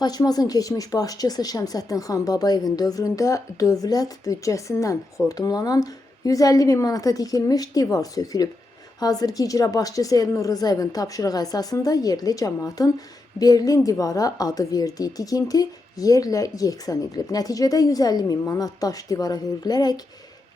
Xaçmazın keçmiş başçısı Şəmsəddin xan Babayevin dövründə dövlət büdcəsindən xortumlanan 150 min manata tikilmiş divar sökülüb. Hazırki icra başçısı Elnur Rızayevin tapşırığı əsasında yerli cəmaatın Berlin divara adı verdiyi tikinti yerlə yeksan edilib. Nəticədə 150 min manat daş divara hörülərək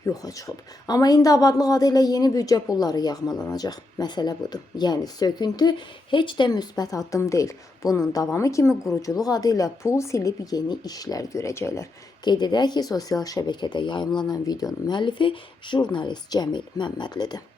yoxa çıxıb. Amma indi abadlıq adı ilə yeni büdcə pulları yağmalanacaq. Məsələ budur. Yəni söküntü heç də müsbət addım deyil. Bunun davamı kimi quruculuq adı ilə pul silib yeni işlər görəcəklər. Qeyd edək ki, sosial şəbəkədə yayımlanan videonun müəllifi jurnalist Cəmil Məmmədlidir.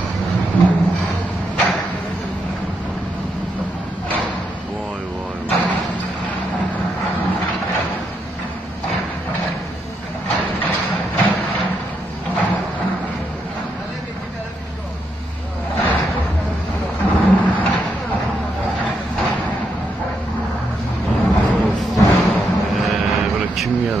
içim yanar.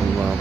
Allah'ım.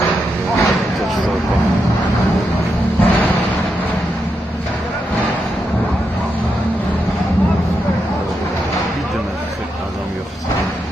Bir dönem adam yoktu.